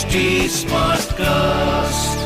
HD Smartcast.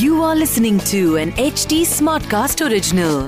You are listening to an HD Smartcast original.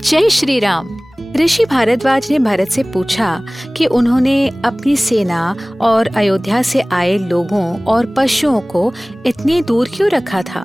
जय श्री राम ऋषि भारद्वाज ने भरत से पूछा कि उन्होंने अपनी सेना और अयोध्या से आए लोगों और पशुओं को इतनी दूर क्यों रखा था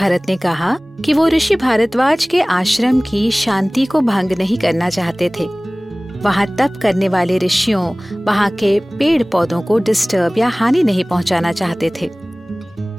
भरत ने कहा कि वो ऋषि भारद्वाज के आश्रम की शांति को भंग नहीं करना चाहते थे वहाँ तप करने वाले ऋषियों वहाँ के पेड़ पौधों को डिस्टर्ब या हानि नहीं पहुँचाना चाहते थे।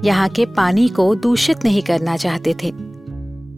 यहाँ के पानी को दूषित नहीं करना चाहते थे।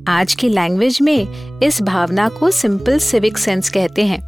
आज की लैंग्वेज में इस भावना को सिंपल सिविक सेंस कहते हैं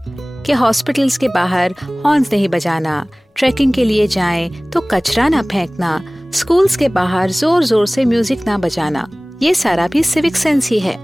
कि हॉस्पिटल्स के बाहर हॉर्न्स नहीं बजाना ट्रैकिंग के लिए जाएँ तो कचरा ना फेंकना स्कूल्स के बाहर ज़ोर ज़ोर से म्यूज़िक ना बजाना, ये सारा भी सिविक सेंस ही है।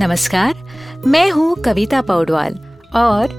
नमस्कार, मैं हूँ कविता पौडवाल और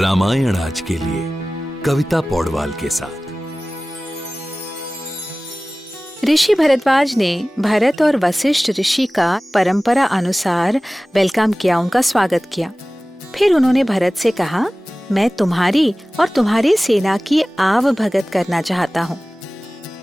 रामायण आज के लिए, कविता पौडवाल के साथ। ऋषि भरद्वाज ने भरत और वशिष्ठ ऋषि का परंपरा अनुसार वेलकम किया, उनका स्वागत किया। फिर उन्होंने भरत से कहा, मैं तुम्हारी और तुम्हारी सेना की आव भगत करना चाहता हूँ।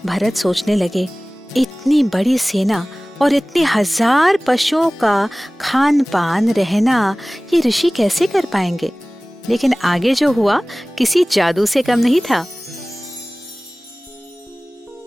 भरत सोचने लगे, इतनी बड़ी सेना और इतने हज़ार पशुओं का खान पान रहना, ये ऋषि कैसे कर पाएँगे? लेकिन आगे जो हुआ, किसी जादू से कम नहीं था।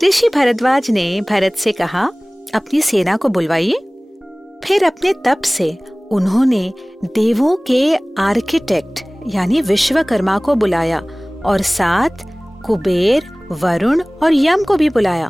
ऋषि भरद्वाज ने भरत से कहा, अपनी सेना को बुलवाइए। फिर अपने तप से उन्होंने देवों के आर्किटेक्ट, यानी विश्वकर्मा को बुलाया और साथ कुबेर, वरुण और यम को भी बुलाया।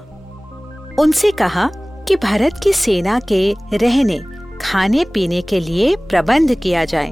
उनसे कहा कि भारत की सेना के रहने खाने पीने के लिए प्रबंध किया जाए।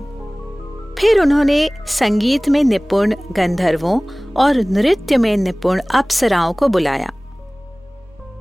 फिर उन्होंने संगीत में निपुण गंधर्वों और नृत्य में निपुण अप्सराओं को बुलाया।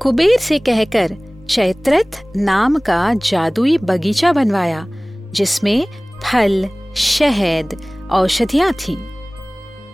कुबेर से कहकर, चैत्रथ नाम का जादुई बगीचा बनवाया, जिसमें फल, शहद, औषधियाँ थी।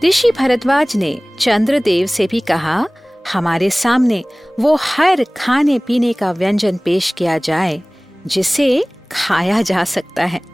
ऋषि भरद्वाज ने चंद्रदेव से भी कहा, हमारे सामने वो हर खाने पीने का व्यंजन पेश किया जाए, जिसे खाया जा सकता है।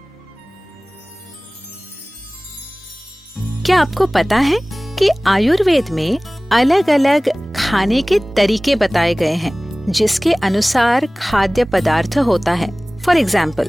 क्या आपको पता है कि आयुर्वेद में अलग अलग खाने के तरीके बताए गए हैं, जिसके अनुसार खाद्य पदार्थ होता है? For example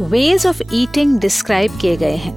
ways of eating describe किए गए हैं।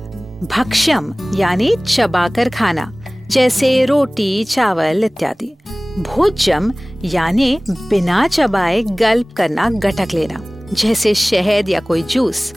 भक्ष्यम, यानी चबाकर खाना, जैसे रोटी, चावल इत्यादि। भोज्यम, यानी बिना चबाए गल्प करना, गटक लेना, जैसे शहद या कोई जूस।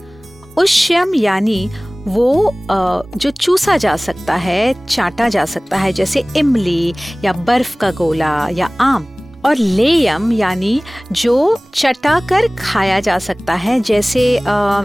उष्यम, यानी वो जो चूसा जा सकता है, चाटा जा सकता है, जैसे इमली या बर्फ़ का गोला या आम और लेयम, यानी जो चटा कर खाया जा सकता है, जैसे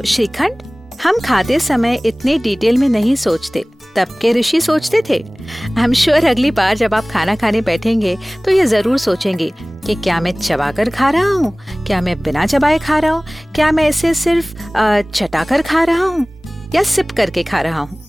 श्रीखंड। हम खाते समय इतने डिटेल में नहीं सोचते, तब के ऋषि सोचते थे। हम श्योर अगली बार जब आप खाना खाने बैठेंगे तो ये ज़रूर सोचेंगे कि क्या मैं चबा कर खा रहा हूँ, क्या मैं बिना चबाए खा रहा हूँ, क्या मैं इसे सिर्फ़ चटा कर खा रहा हूँ। या सिप करके खा रहा हूँ।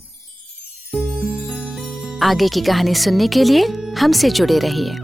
आगे की कहानी सुनने के लिए हमसे जुड़े रहिए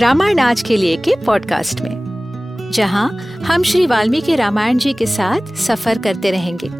रामायण आज के लिए के पॉडकास्ट में, जहाँ हम श्री वाल्मीकि रामायण जी के साथ सफ़र करते रहेंगे।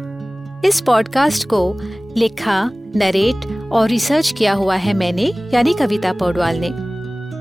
इस पॉडकास्ट को लिखा, नरेट और रिसर्च किया हुआ है मैंने, यानी कविता पौडवाल ने।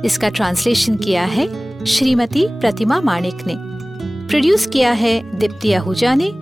इसका ट्रांसलेशन किया है श्रीमती प्रतिमा माणिक ने। प्रोड्यूस किया है दीप्ति आहूजा ने।